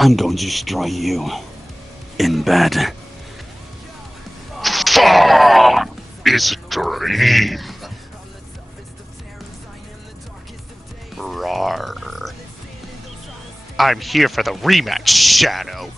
I'm going to destroy you. In bed. Far is a dream. Rawr. I'm here for the rematch, Shadow.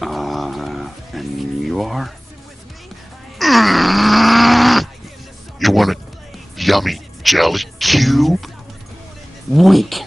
Uh, and you are? You want a yummy jelly cube? Weak!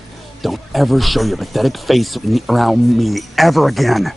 Don't ever show your pathetic face around me ever again!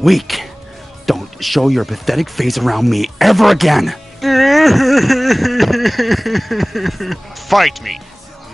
Weak! Don't show your pathetic face around me ever again! Fight me,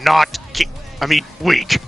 not ki- I mean, weak.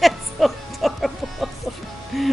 That's so adorable.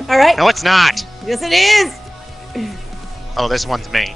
All right. No, it's not. Yes, it is. Oh, this one's me.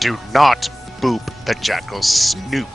Do not boop the jackal's snoot.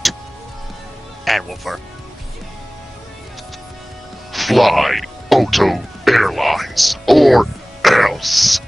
Anwolfer. Fly Oto Airlines or else.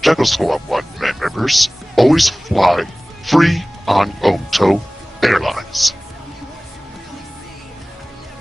Jackal Squad 1 members always fly free on Oto Airlines.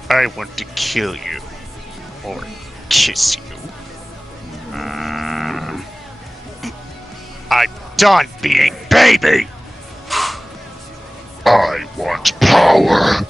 I want to kill you. Or kiss you. Mm. I'm done being baby! Power.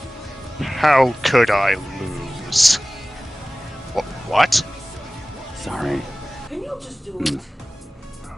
How could I lose? Wh- what? Sorry. Hmm.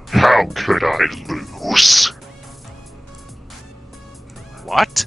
How could I lose? What?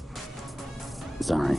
Sorry.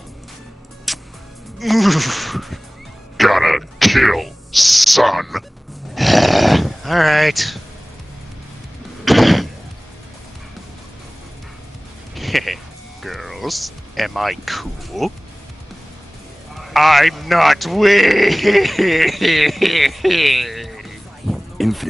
Gotta kill, son. Alright. Am I cool? I'm not weak!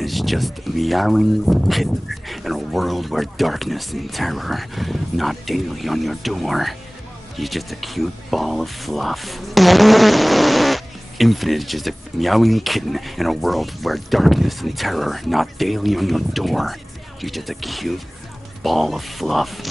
is just a meowing kitten in a world where darkness and terror knock daily on your door. He's just a cute ball of fluff. Infinite is just a meowing kitten in a world where darkness and terror knock daily on your door. He's just a cute ball of fluff.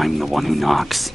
I'm the one who knocks.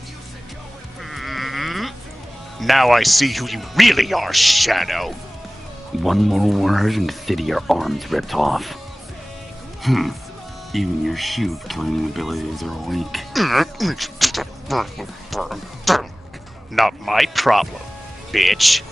now I see who you really are, Shadow. One more word and consider your arms ripped off. Hmm. Even your shoe killing abilities are weak. Not my problem, bitch.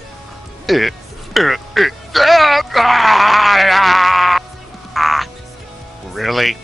Really?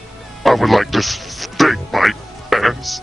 I would like to thank my fans,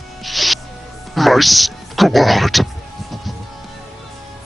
my squad.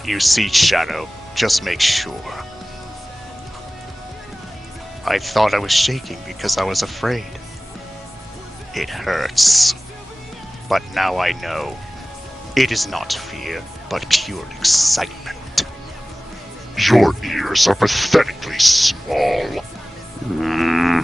You see, Shadow, just make sure. I thought I was shaking because I was afraid. It hurts. But now I know. It is not fear, but pure excitement. Your ears are pathetically small. Hmm.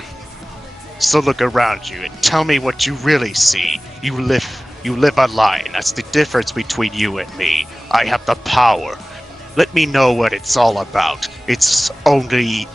So look around you and tell me what you really see. You live you live a lie, that's the difference between you and me. I have the power. Let me know what it's all about. It's only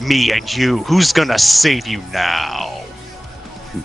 me and you. Who's gonna save you now?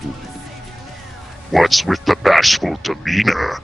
What's with the bashful demeanor?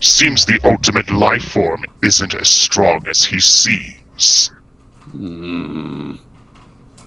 Seems the ultimate life form isn't as strong as he seems. Hmm.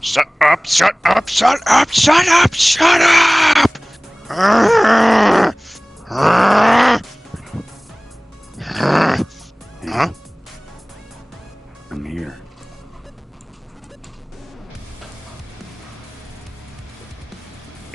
Shut up, shut up, shut up, shut up, shut up!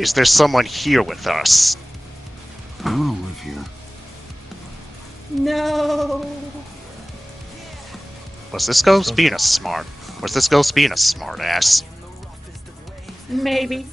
Is there someone here with us? I don't live here. No. Was this ghost being a smart? Was this ghost being a smart ass? Maybe.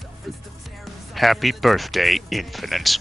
Happy birthday, Infinite.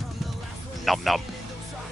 Num num.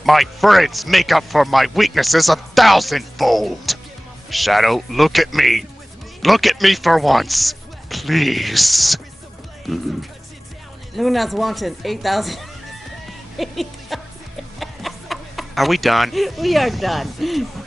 My friends make up for my weaknesses a thousandfold. Shadow, look at me. Look at me for once. Please. Mm-hmm. Luna's wanting 8,000. Are we done? we are done.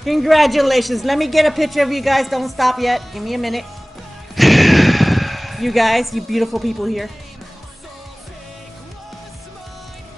Congratulations. Let me get a picture of you guys. Don't stop yet. Give me a minute. You guys, you beautiful people here.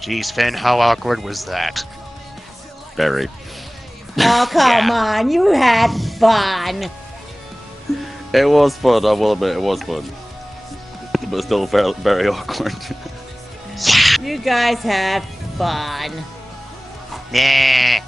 Jeez, Finn, how awkward was that? Very. Oh, come Yeah. on. You had fun. It was fun, I will admit, it was fun. But still very, very awkward. You guys have fun. Yeah.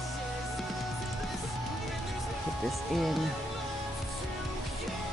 Put this in.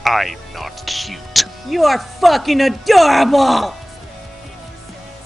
I'm not cute. You are fucking adorable.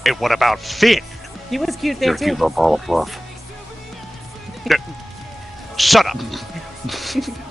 And what about Finn? He was cute there You're a too. cute little ball of fluff. Shut up.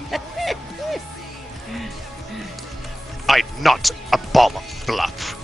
I'm not a ball of fluff.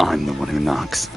I'm the one who knocks.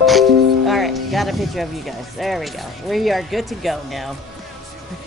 All right, got a picture of you guys. There we go. We are good to go now.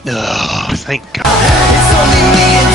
Oh, thank God. It's only me